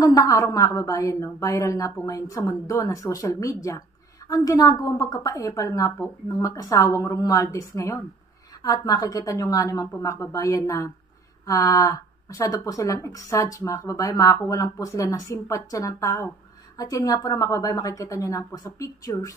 magandang araw mga kababayan, no? viral nga po ngayon sa mundo na social media ang ginagawang pagkapaepal nga po ng mag-asawang Romualdez ngayon. At makikita nyo nga naman po mga kababayan na uh, masyado po silang exage mga kababayan, makakuha lang po sila ng simpatya ng tao. At yan nga po na mga kababayan, makikita nyo na po sa pictures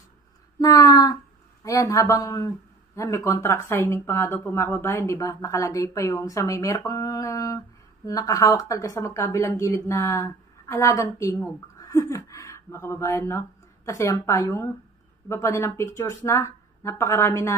na, ayan, habang yan, may contract signing pa nga daw po mga kababayan, di ba? Nakalagay pa yung sa may meron pang uh, nakahawak talaga sa magkabilang gilid na alagang tingog. mga kababayan, no? Tapos ayan pa yung iba pa nilang pictures na napakarami na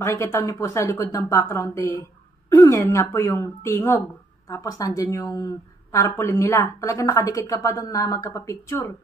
makikita niyo po sa likod ng background eh. yan nga po yung tingog. Tapos nandyan yung tarpaulin nila. Talagang nakadikit ka pa doon na magkapapicture.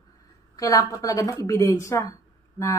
Kailangan po talaga ng ebidensya na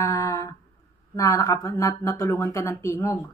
na, nakap, na natulungan ka ng tingog.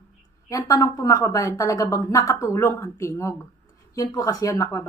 Yan tanong po mga talaga bang nakatulong ang tingog? Yun po kasi yan mga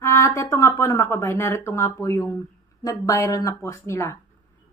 At ito nga po mga kababayan, narito nga po yung nag-viral na post nila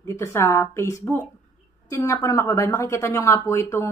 dito sa Facebook. Yan nga po na makababayan, makikita nyo nga po itong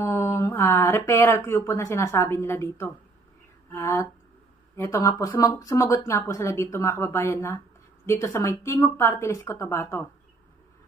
uh, referral coupon na sinasabi nila dito. At ito nga po, sumag sumagot nga po sila dito mga kababayan na dito sa may Tingog Party Cotabato.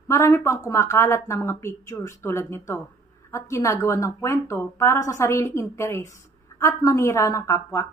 Marami po ang kumakalat ng mga pictures tulad nito at ginagawa ng kwento para sa sariling interes at manira ng kapwa.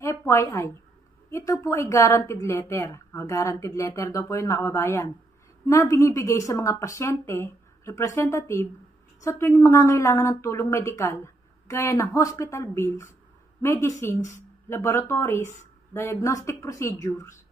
FYI, ito po ay guaranteed letter. O, guaranteed letter daw po yun mga. Na binibigay sa mga pasyente, representative, sa tuwing mangangailangan ng tulong medikal, gaya ng hospital bills, medicines, laboratories, diagnostic procedures,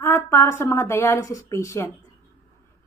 at para sa mga dialysis patient.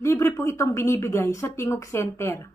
Libre po itong binibigay sa Tingog Center.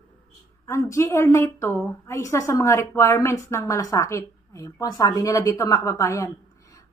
Ang GL na ito ay isa sa mga requirements ng malasakit. Ayan po, sabi nila dito mga kababayan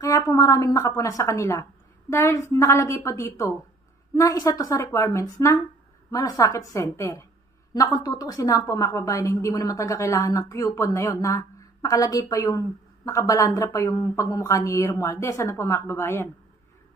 kaya po maraming nakapuna sa kanila dahil nakalagay pa dito na isa to sa requirements ng malasakit center. Na kung tutuusin naman po mga kababayan, hindi mo naman talaga kailangan ng coupon na yon na nakalagay pa yung, nakabalandra pa yung pagmumukha ni Romualdez. Ano po mga kababayan?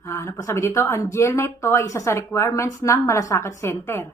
Ah, ano po sabi dito? Ang jail na ito ay isa sa requirements ng malasakit center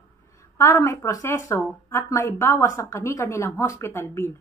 para maiproseso at maibawas ang kanika nilang hospital bill.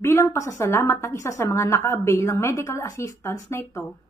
Bilang pasasalamat ng isa sa mga naka-avail ng medical assistance na ito,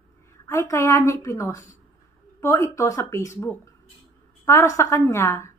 ay kaya niya ipinos po ito sa Facebook. Para sa kanya,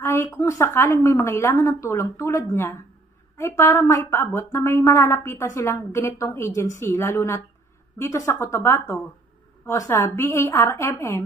ay kung sakaling may mga ilangan ng tulong tulad niya, ay para maipaabot na may malalapitan silang ganitong agency, lalo na dito sa Cotabato o sa BARMM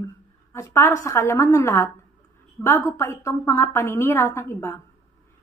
at para sa kalaman ng lahat, bago pa itong mga paninira ng iba,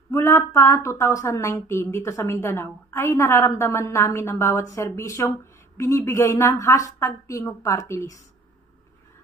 Mula pa 2019 dito sa Mindanao ay nararamdaman namin ang bawat serbisyong binibigay ng hashtag Tingog Party List.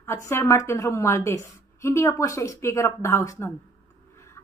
At Sir Martin Romualdez, hindi pa po siya Speaker of the House nun.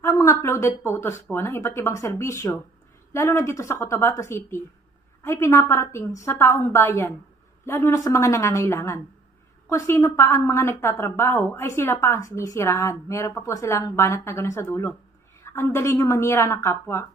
Ang mga uploaded photos po ng iba't ibang serbisyo, lalo na dito sa Cotabato City, ay pinaparating sa taong bayan, lalo na sa mga nangangailangan. Kung sino pa ang mga nagtatrabaho ay sila pa ang sinisiraan. Meron pa po silang banat na ganun sa dulo ang dali nyo manira ng kapwa.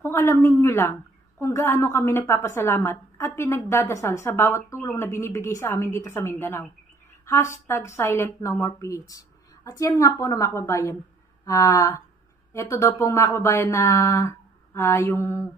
Kung alam ninyo lang kung gaano kami nagpapasalamat at pinagdadasal sa bawat tulong na binibigay sa amin dito sa Mindanao. Hashtag silent no more PH. At yan nga po no mga kababayan. Uh, ito daw pong mga kababayan na uh, yung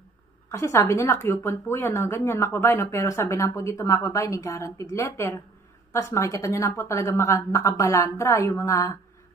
kasi sabi nila coupon po yan, no? ganyan mga kababayan. No? Pero sabi lang po dito mga kababayan ni guaranteed letter. Tapos makikita nyo na po talaga maka, nakabalandra yung mga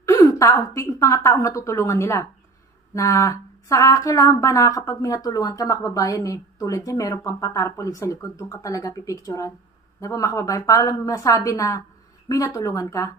taong, mga taong natutulungan nila na sa kailangan ba na kapag minatulungan ka makababayan eh, tulad niya meron pang patarpolin sa likod, doon ka talaga pipicturan. Na po makababayan, para lang masabi na minatulungan ka.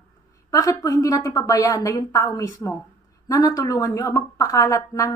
Bakit po hindi natin pabayaan na yung tao mismo na natulungan nyo ang magpakalat ng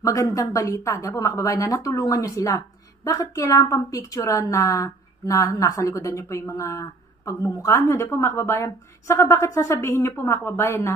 magandang balita, di po makababayan, na natulungan nyo sila. Bakit kailangan pang picturean na, na nasa likodan nyo pa yung mga pagmumukha nyo, di po makababayan. Saka bakit sasabihin nyo po makababayan na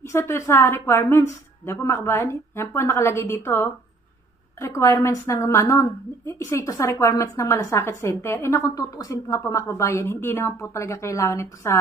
isa to sa requirements. Di po makabayan? Yan po nakalagay dito. Requirements ng manon. Isa ito sa requirements ng malasakit center. Eh na kung tutuusin po nga po makabayan, hindi naman po talaga kailangan ito sa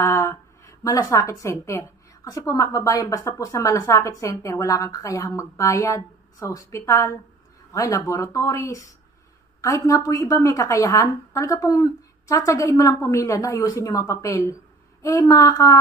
malasakit center. Kasi po makabayan, basta po sa malasakit center, wala kang kakayahang magbayad sa ospital, okay, laboratories. Kahit nga po yung iba may kakayahan, talaga pong tsatsagain mo lang pumila na ayusin yung mga papel. Eh, maka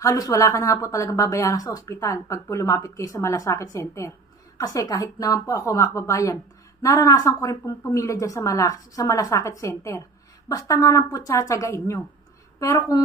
halos wala ka na nga po talagang babayaran sa ospital pag po lumapit kayo sa malasakit center. Kasi kahit naman po ako mga kababayan, naranasan ko rin pong pumila dyan sa, malas sa malasakit center. Basta nga lang po tsatsagain nyo. Pero kung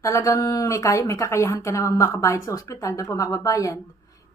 talagang may, kaya, may kakayahan ka namang makabayad sa ospital na po makababayan,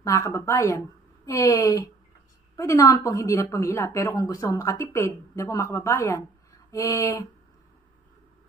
mga kababayan, eh, pwede naman pong hindi na pumila. Pero kung gusto mong makatipid na po makababayan, eh,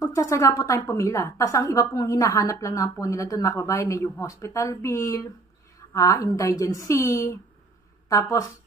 magtsatsaga po tayong pumila. Tapos ang iba pong hinahanap lang na po nila doon mga kababayan ay yung hospital bill, uh, indigency, tapos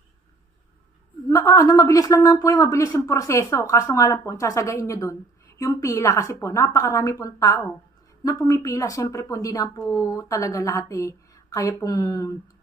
ma, ano, mabilis lang naman po yung mabilis yung proseso. Kaso nga lang po, tsasagain nyo doon yung pila kasi po napakarami pong tao na pumipila. Siyempre po hindi na po talaga lahat eh kaya pong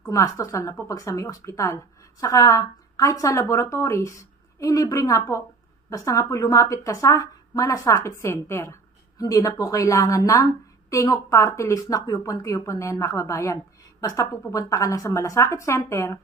gumastos lang na po pag sa may ospital. Saka kahit sa laboratories, eh libre nga po. Basta nga po lumapit ka sa malasakit center. Hindi na po kailangan ng tingok party list na coupon-coupon na yan mga kababayan. Basta po pupunta ka lang sa malasakit center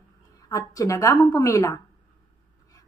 at sinaga mong pumila,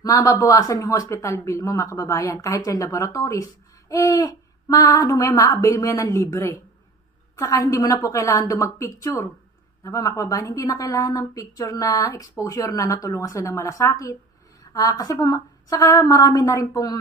mababawasan yung hospital bill mo mga kababayan. Kahit yung laboratories, eh, maano mo yan, ma-avail mo yan ng libre. Saka hindi mo na po kailangan doon mag-picture. Diba, makababahan, hindi na kailangan ng picture na exposure na natulungan sila ng malasakit. Uh, kasi po, saka marami na rin pong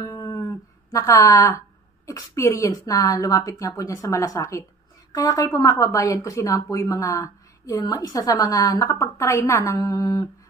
naka-experience na lumapit nga po dyan sa malasakit. Kaya kayo po mga kababayan, kung sino po yung mga, yung isa sa mga nakapag-try na ng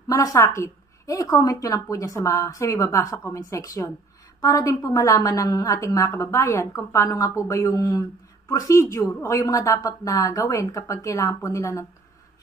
malasakit, eh, i-comment nyo lang po dyan sa, sa may baba sa comment section para din po malaman ng ating mga kababayan kung paano nga po ba yung procedure o yung mga dapat na gawin kapag kailangan po nila ng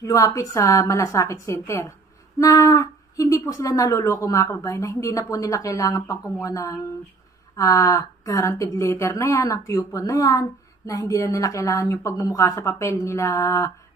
lumapit sa malasakit center. Na hindi po sila naloloko mga kababayan, na hindi na po nila kailangan pang kumuha ng uh, guaranteed letter na yan, ng coupon na yan, na hindi na nila kailangan yung pagmumukha sa papel nila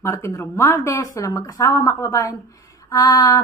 Martin Romualdez, silang mag-asawa mga kababayan. Ah, uh,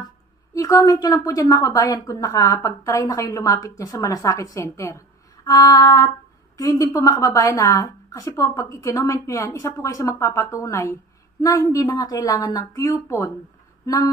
I-comment nyo lang po dyan mga kababayan kung nakapag-try na kayong lumapit niya sa Malasakit Center. At yun din po mga kababayan na kasi po pag i-comment nyo yan, isa po kayo sa magpapatunay na hindi na nga kailangan ng coupon ng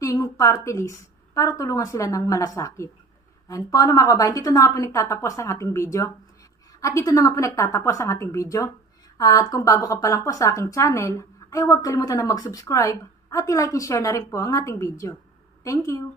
tingog party list para tulungan sila ng malasakit. And po ano mga kababayan, dito na nga po nagtatapos ang ating video. At dito na nga po nagtatapos ang ating video. At kung bago ka pa lang po sa aking channel, ay huwag kalimutan na mag-subscribe at i-like and share na rin po ang ating video. Thank you.